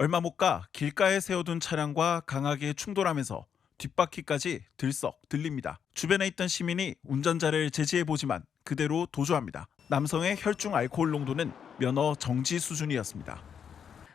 얼마 못 가 길가에 세워둔 차량과 강하게 충돌하면서 뒷바퀴까지 들썩 들립니다. 주변에 있던 시민이 운전자를 제지해 보지만 그대로 도주합니다. 남성의 혈중 알코올 농도는 면허 정지 수준이었습니다.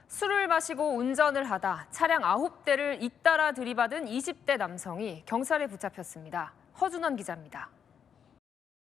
술을 마시고 운전을 하다 차량 9대를 잇따라 들이받은 20대 남성이 경찰에 붙잡혔습니다. 허준원 기자입니다.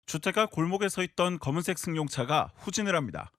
주택가 골목에 서 있던 검은색 승용차가 후진을 합니다.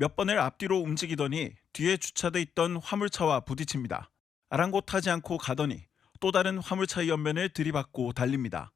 몇 번을 앞뒤로 움직이더니 뒤에 주차돼 있던 화물차와 부딪힙니다. 아랑곳하지 않고 가더니 또 다른 화물차의 옆면을 들이받고 달립니다.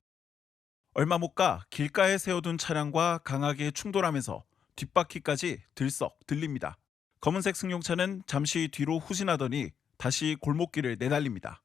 얼마 못 가 길가에 세워둔 차량과 강하게 충돌하면서 뒷바퀴까지 들썩 들립니다. 검은색 승용차는 잠시 뒤로 후진하더니 다시 골목길을 내달립니다.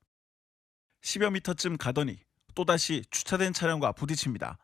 10여 미터쯤 가더니 또다시 주차된 차량과 부딪힙니다.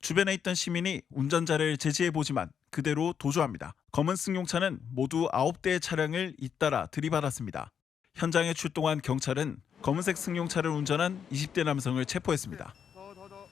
주변에 있던 시민이 운전자를 제지해 보지만 그대로 도주합니다. 검은 승용차는 모두 9대의 차량을 잇따라 들이받았습니다. 현장에 출동한 경찰은 검은색 승용차를 운전한 20대 남성을 체포했습니다.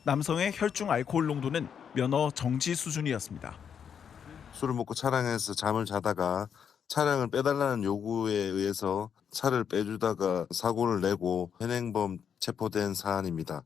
남성의 혈중 알코올 농도는 면허 정지 수준이었습니다. 술을 먹고 차량에서 잠을 자다가 차량을 빼달라는 요구에 의해서 차를 빼주다가 사고를 내고 현행범 체포된 사안입니다.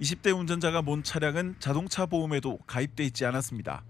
20대 운전자가 몰 차량은 자동차 보험에도 가입돼 있지 않았습니다.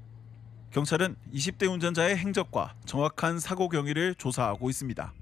경찰은 20대 운전자의 행적과 정확한 사고 경위를 조사하고 있습니다.